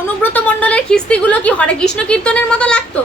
অনুব্রত মণ্ডলের খিস্তিগুলো কি হরে কৃষ্ণ কীর্তনের মতো লাগতো?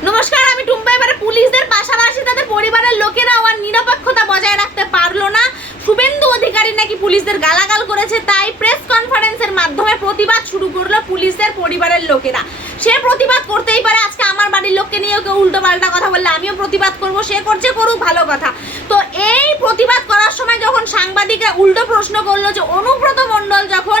নমস্কার, আমি টুম্পা। এবারে পুলিশদের পাশাপাশি তাদের পরিবারের লোকেরাও আর নিরপেক্ষতা বজায় রাখতে পারল না। শুভেন্দু অধিকারী নাকি পুলিশদের গালাগাল করেছে, তাই প্রেস কনফারেন্সের মাধ্যমে প্রতিবাদ শুরু করল পুলিশের পরিবারের লোকেরা। সে প্রতিবাদ করতেই পারে, আজকে আমার বাড়ির লোককে নিয়ে কেউ উল্টো পাল্টা কথা বললে, আমিও প্রতিবাদ করব, সে করছে করুক, ভালো কথা। তো এই প্রতিবাদ করার সময় যখন সাংবাদিকরা উল্টো প্রশ্ন করল যে, অনুব্রত মণ্ডল যখন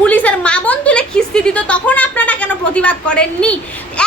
পুলিশের খিস্তি দিত, তখন আপনারা কেন প্রতিবাদ করেননি?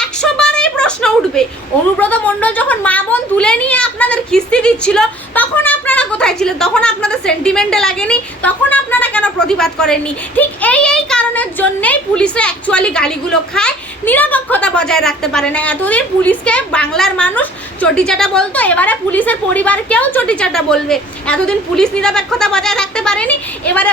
একশো বার এই প্রশ্ন উঠবে। অনুব্রত মণ্ডল যখন মা বোন তুলে নিয়ে আপনাদের খিস্তি দিচ্ছিল, তখন আপনারা কোথায় ছিলেন? তখন আপনাদের সেন্টিমেন্টে লাগেনি, তখন আপনারা কেন প্রতিবাদ করেননি? ঠিক এই এই কারণের জন্যেই পুলিশে অ্যাকচুয়ালি গালিগুলো খায়, নিরপেক্ষতা বজায় রাখতে পারে না। এতদিন পুলিশকে বাংলার মানুষ চটিচাটা বলতো, এবারে পুলিশের পরিবারকেও চটিচাটা বলবে। এতদিন পুলিশ নিরপেক্ষতা বজায় রাখতে পারেনি, এবারে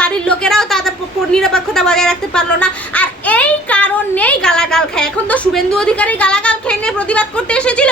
বাড়ির লোকেরাও তাদের নিরপেক্ষতা বজায় রাখতে পারল না। আর এই কারণেই গালাগাল খায়। এখন তো শুভেন্দু অধিকারী গালাগাল খেয়ে নিয়ে প্রতিবাদ করতে এসেছিল।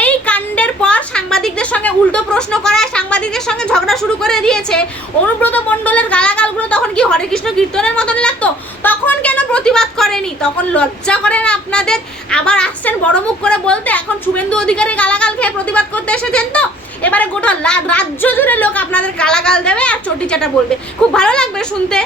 এই কাণ্ডের পর সাংবাদিকদের সঙ্গে উল্টো প্রশ্ন করায় সাংবাদিকদের সঙ্গে ঝগড়া শুরু করে দিয়েছে। অনুব্রত মণ্ডলের গালাগালগুলো তখন কি হরে কৃষ্ণ কীর্তনের মতন লাগতো? তখন কেন প্রতিবাদ করেনি? তখন লজ্জা করে না আপনাদের? আবার আসছেন বড় মুখ করে বলতে, এখন শুভেন্দু অধিকারী গালাগাল খেয়ে প্রতিবাদ করতে এসেছেন তো? এবারে গোটা রাজ্য জুড়ে লোক আপনাদের গালাগাল দেবে আর চটি চাটা বলবে। খুব ভালো লাগবে শুনতে।